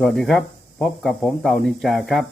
สวัสดีครับ พบกับผมเต่านินจาครับ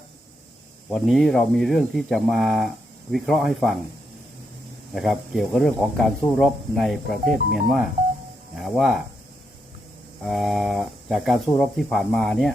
วันนี้เรามีเรื่องที่จะมาวิเคราะห์ให้ฟังนะครับ เกี่ยวกับเรื่องของการสู้รบในประเทศเมียนมานะว่าจากการสู้รบที่ผ่านมาเนี่ย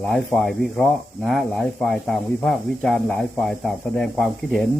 หลายฝ่ายวิเคราะห์นะหลายฝ่ายต่างวิพากษ์วิจารณ์หลายฝ่ายต่างแสดงความคิดเห็น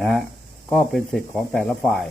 นะฮะก็เป็นสิทธิ์ของแต่ละฝ่าย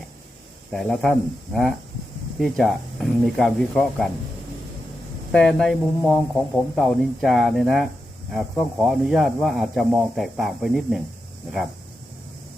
แต่ละท่านนะที่จะมีการวิเคราะห์กัน แต่ในมุมมองของผมเต่านินจาเนี่ยนะต้องขออนุญาตว่าอาจจะมองแตกต่างไปนิดหนึ่งนะครับ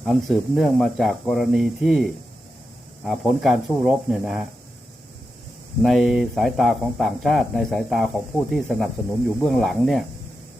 อันสืบเนื่องมาจากกรณีที่ผลการสู้รบเนี่ยนะฮะในสายตาของต่างชาติ ในสายตาของผู้ที่สนับสนุนอยู่เบื้องหลังเนี่ย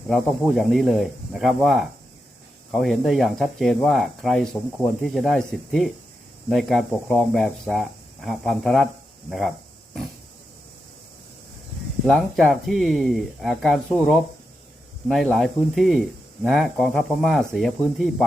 เราต้องพูดอย่างนี้เลยนะครับว่าเขาเห็นได้อย่างชัดเจนว่าใครสมควรที่จะได้สิทธิในการปกครองแบบสหพันธรัฐนะครับ หลังจากที่อาการสู้รบในหลายพื้นที่นะฮะกองทัพพม่าเสียพื้นที่ไป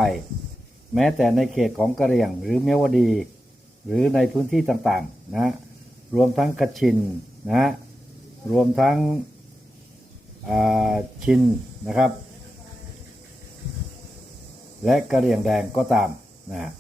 แม้แต่ในเขตของกะเหรี่ยง หรือเมียวดี หรือในพื้นที่ต่างๆนะรวมทั้งกระชินนะรวมทั้งชินนะครับ และกะเหรี่ยงแดงก็ตามนะ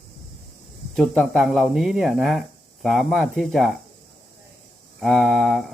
จุดต่างๆเหล่านี้เนี่ยนะฮะสามารถที่จะ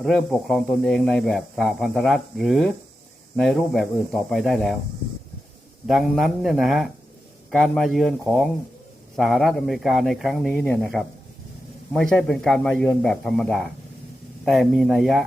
เริ่มปกครองตนเองในแบบสหพันธรัฐหรือในรูปแบบอื่นต่อไปได้แล้ว ดังนั้นเนี่ยนะฮะการมาเยือนของสหรัฐอเมริกาในครั้งนี้เนี่ยนะครับ ไม่ใช่เป็นการมาเยือนแบบธรรมดา แต่มีนัยยะ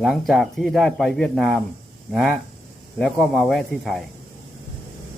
หลังจากที่ได้ไปเวียดนามนะฮะแล้วก็มาแวะที่ไทย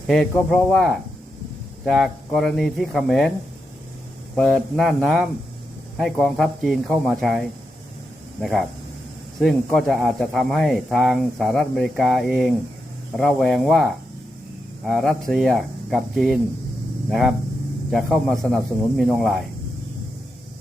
เหตุก็เพราะว่าจากกรณีที่เขมรเปิดน่านน้ำ ให้กองทัพจีนเข้ามาใช้นะครับ ซึ่งก็จะอาจจะทำให้ทางสหรัฐอเมริกาเอง ระแวงว่ารัสเซียกับจีนนะครับ จะเข้ามาสนับสนุนมินองลน์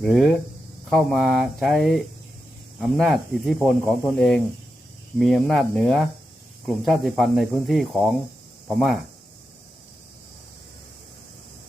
หรือเข้ามาใช้อำนาจอิทธิพลของตนเอง มีอำนาจเหนือกลุ่มชาติพันธุ์ในพื้นที่ของพม่า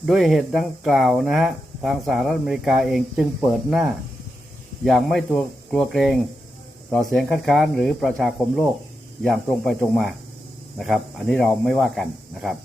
ด้วยเหตุดังกล่าวนะฮะทางสหรัฐอเมริกาเองจึงเปิดหน้า อย่างไม่ตัวกลัวเกรงต่อเสียงคัดค้านหรือประชาคมโลกอย่างตรงไปตรงมานะครับ อันนี้เราไม่ว่ากันนะครับ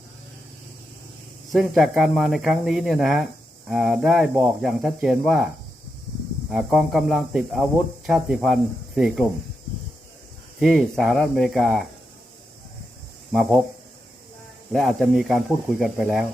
ซึ่งจากการมาในครั้งนี้เนี่ยนะฮะได้บอกอย่างชัดเจนว่าอกองกำลังติดอาวุธชาติพันธุ์สี่กลุ่ม ที่สหรัฐอเมริกามาพบ และอาจจะมีการพูดคุยกันไปแล้ว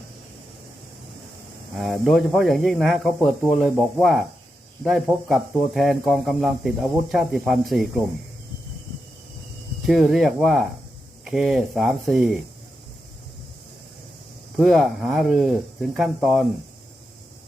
โดยเฉพาะอย่างยิ่งนะฮะเขาเปิดตัวเลยบอกว่าได้พบกับตัวแทนกองกำลังติดอาวุธชาติพันธุ์สี่กลุ่ม ชื่อเรียกว่า K34 เพื่อหารือถึงขั้นตอน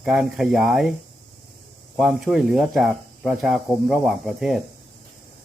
การขยายความช่วยเหลือจากประชาคมระหว่างประเทศ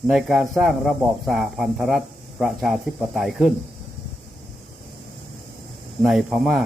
ในการสร้างระบอบสหพันธรัฐประชาธิปไตยขึ้น ในพม่า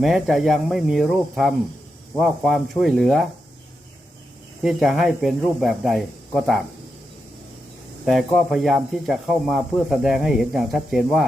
แม้จะยังไม่มีรูปธรรมว่าความช่วยเหลือ ที่จะให้เป็นรูปแบบใดก็ตาม แต่ก็พยายามที่จะเข้ามาเพื่อแสดงให้เห็นอย่างชัดเจนว่า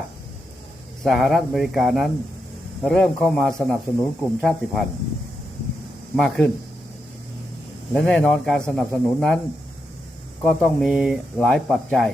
สหรัฐอเมริกานั้น เริ่มเข้ามาสนับสนุนกลุ่มชาติพันธุ์มากขึ้น และแน่นอนการสนับสนุนนั้น ก็ต้องมีหลายปัจจัย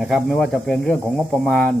นะครับ ไม่ว่าจะเป็นเรื่องของงบประมาณ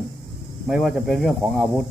ไม่ว่าจะเป็นเรื่องของอาวุธ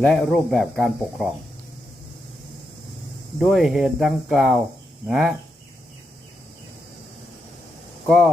และรูปแบบการปกครอง ด้วยเหตุดังกล่าวนะก็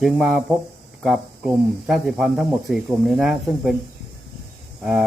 จึงมาพบกับกลุ่มชาติพันธุ์ทั้งหมด 4 กลุ่มนี้นะ ซึ่งเป็น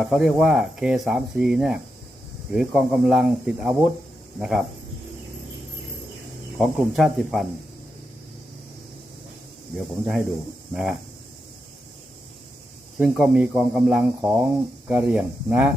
เขาเรียกว่า K3C เนี่ยหรือกองกำลังติดอาวุธนะครับ ของกลุ่มชาติพันธุ์ เดี๋ยวผมจะให้ดูนะฮะ ซึ่งก็มีกองกำลังของกะเหรี่ยงนะ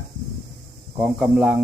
กองกำลัง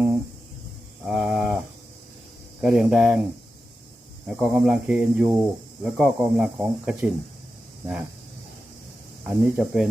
กะเหรี่ยงแดงแล้วกองกำลัง KNU แล้วก็กองกำลังของกระชินนะฮะอันนี้จะเป็น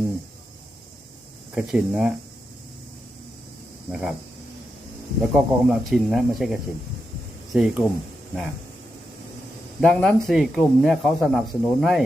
กระชินนะนะครับ แล้วก็กองกำลังชินนะไม่ใช่กระชินสี่กลุ่มนะดังนั้นสี่กลุ่มเนี่ยเขาสนับสนุนให้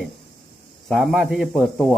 สามารถที่จะเปิดตัว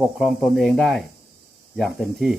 ปกครองตนเองได้อย่างเต็มที่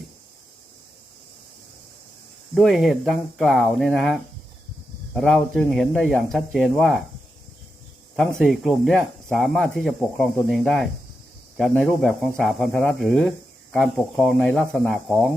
ด้วยเหตุดังกล่าวเนี่ยนะฮะเราจึงเห็นได้อย่างชัดเจนว่า ทั้งสี่กลุ่มเนี่ยสามารถที่จะปกครองตนเองได้จะในรูปแบบของสหพันธรัฐหรือการปกครองในลักษณะของ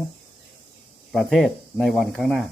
ประเทศในวันข้างหน้า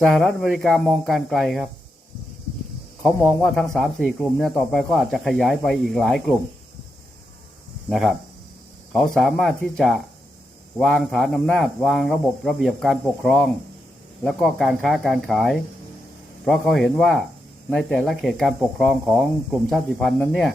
สหรัฐอเมริกามองการไกลครับ เขามองว่าทั้งสามสี่กลุ่มเนี่ยต่อไปก็อาจจะขยายไปอีกหลายกลุ่ม นะครับ เขาสามารถที่จะวางฐานอำนาจ วางระบบระเบียบการปกครอง แล้วก็การค้าการขาย เพราะเขาเห็นว่าในแต่ละเขตการปกครองของกลุ่มชาติพันธุ์นั้นเนี่ย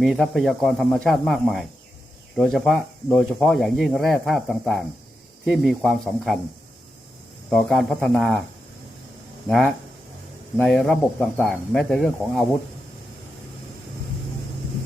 มีทรัพยากรธรรมชาติมากมาย โดยเฉพาะโดยเฉพาะอย่างยิ่งแร่ธาตุต่างๆ ที่มีความสำคัญ ต่อการพัฒนานะในระบบต่างๆ แม้แต่เรื่องของอาวุธ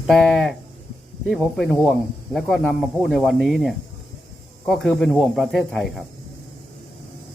แต่ ที่ผมเป็นห่วงแล้วก็นำมาพูดในวันนี้เนี่ย ก็คือเป็นห่วงประเทศไทยครับ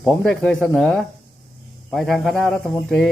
ผมได้เคยเสนอ ไปทางคณะรัฐมนตรี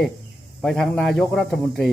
ไปทางนายกรัฐมนตรี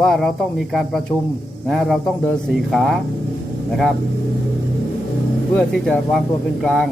ว่าเราต้องมีการประชุมนะเราต้องเดินสีขานะครับ เพื่อที่จะวางตัวเป็นกลาง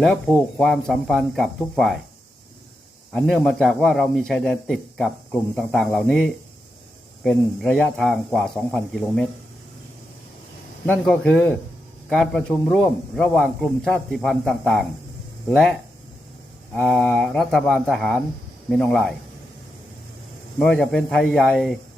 แล้วผูกความสัมพันธ์กับทุกฝ่าย อันเนื่องมาจากว่าเรามีชายแดนติดกับกลุ่มต่างๆ เหล่านี้เป็นระยะทางกว่า 2,000 กิโลเมตร นั่นก็คือการประชุมร่วมระหว่างกลุ่มชาติพันธุ์ต่างๆ และรัฐบาลทหารมินองไลายไม่ว่าจะเป็นไทยใหญ่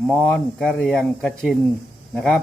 มอนกะเรียงกะชินนะครับ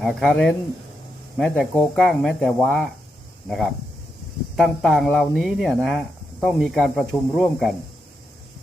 อ่าคาเรนแม้แต่โกก้างแม้แต่ว้านะครับ ต่างๆเหล่านี้เนี่ยนะฮะต้องมีการประชุมร่วมกัน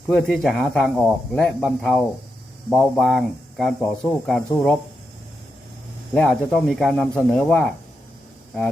เพื่อที่จะหาทางออกและบรรเทาเบาบางการต่อสู้การสู้รบ และอาจจะต้องมีการนำเสนอว่า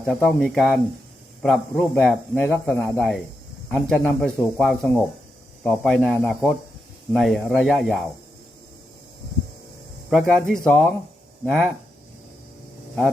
จะต้องมีการปรับรูปแบบในลักษณะใด อันจะนำไปสู่ความสงบต่อไปในอนาคตในระยะยาว ประการที่สองนะฮะ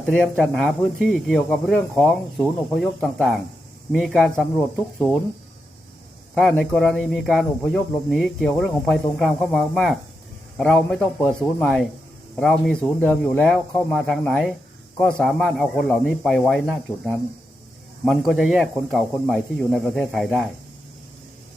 เตรียมจัดหาพื้นที่เกี่ยวกับเรื่องของศูนย์อพยพต่างๆ มีการสำรวจทุกศูนย์ ถ้าในกรณีมีการอพยพหลบหนีเกี่ยวกับเรื่องของภัยสงครามเข้ามามาก เราไม่ต้องเปิดศูนย์ใหม่ เรามีศูนย์เดิมอยู่แล้วเข้ามาทางไหน ก็สามารถเอาคนเหล่านี้ไปไว้ณจุดนั้น มันก็จะแยกคนเก่าคนใหม่ที่อยู่ในประเทศไทยได้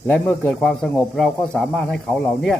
และเมื่อเกิดความสงบเราก็สามารถให้เขาเหล่านี้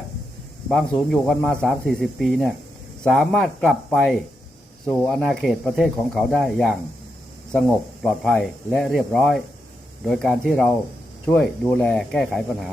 บางศูนย์อยู่กันมา 3 4 0 ปีเนี่ยสามารถกลับไปสู่อาณาเขตประเทศของเขาได้อย่างสงบปลอดภัยและเรียบร้อย โดยการที่เราช่วยดูแลแก้ไขปัญหา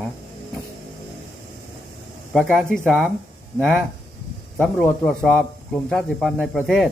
ประการที่สามนะ สำรวจตรวจสอบกลุ่มชาติพันธุ์ในประเทศ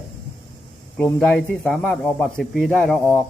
กลุ่มใดที่สามารถออกบัตร 10 ปีได้เราออก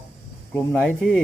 กลุ่มไหนที่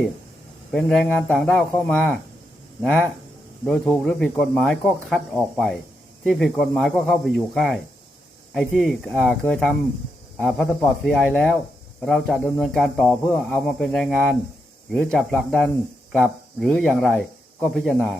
เป็นแรงงานต่างด้าวเข้ามานะฮะโดยถูกหรือผิดกฎหมายก็คัดออกไป ที่ผิดกฎหมายก็เข้าไปอยู่ค่าย ไอ้ที่เคยทำพาสปอร์ตซีไอแล้ว เราจะดำเนินการต่อเพื่อเอามาเป็นแรงงาน หรือจะผลักดันกลับหรืออย่างไรก็พิจารณา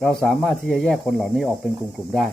เราสามารถที่จะแยกคนเหล่านี้ออกเป็นกลุ่มๆได้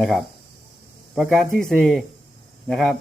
นะครับ ประการที่สี่นะครับ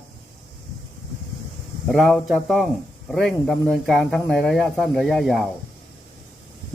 เราจะต้องเร่งดำเนินการทั้งในระยะสั้นระยะยาว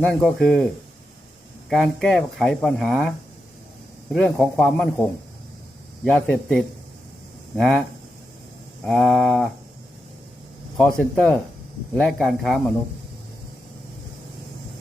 นั่นก็คือการแก้ไขปัญหาเรื่องของความมั่นคง ยาเสพติดนะฮะคอเซ็นเตอร์และการค้ามนุษย์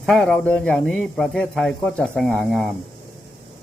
ถ้าเราเดินอย่างนี้ประเทศไทยก็จะสง่างาม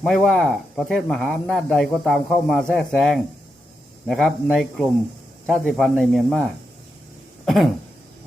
ไม่ว่าประเทศมหาอำนาจใดก็ตามเข้ามาแทรกแซงนะครับ ในกลุ่มชาติพันธุ์ในเมียนมา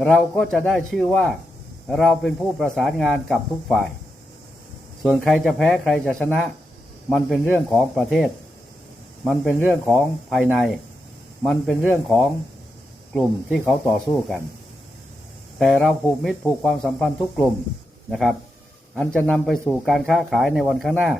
เราก็จะได้ชื่อว่าเราเป็นผู้ประสานงานกับทุกฝ่าย ส่วนใครจะแพ้ใครจะชนะ มันเป็นเรื่องของประเทศ มันเป็นเรื่องของภายใน มันเป็นเรื่องของกลุ่มที่เขาต่อสู้กัน แต่เราผูกมิตรผูกความสัมพันธ์ทุกกลุ่มนะครับ อันจะนำไปสู่การค้าขายในวันข้างหน้า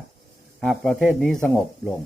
หากประเทศนี้สงบลง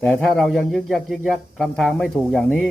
แต่ถ้าเรายังยึกยักยึกยักคำทางไม่ถูกอย่างนี้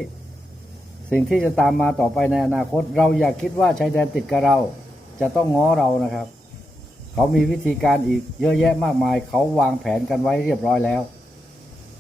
สิ่งที่จะตามมาต่อไปในอนาคต เราอย่าคิดว่าชายแดนติดกับเรา จะต้องง้อเรานะครับ เขามีวิธีการอีกเยอะแยะมากมาย เขาวางแผนกันไว้เรียบร้อยแล้ว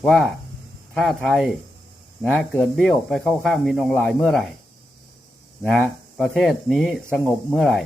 ว่าถ้าไทยนะเกิดเบี้ยวไปเข้าข้างมีนองลายเมื่อไหร่นะประเทศนี้สงบเมื่อไหร่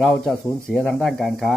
เราจะสูญเสียทางด้านการค้า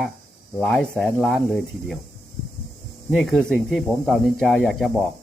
หลายแสนล้านเลยทีเดียว นี่คือสิ่งที่ผมเต่านินจาอยากจะบอก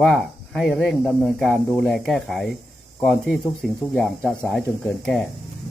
ว่าให้เร่งดำเนินการดูแลแก้ไข ก่อนที่ทุกสิ่งทุกอย่างจะสายจนเกินแก้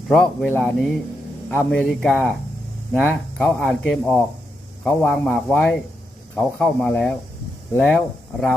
เพราะเวลานี้อเมริกานะเขาอ่านเกมออก เขาวางหมากไว้ เขาเข้ามาแล้ว แล้วเรา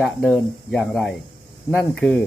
จะเดินอย่างไร นั่นคือ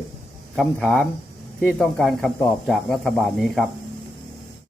คำถามที่ต้องการคำตอบจากรัฐบาลนี้ครับ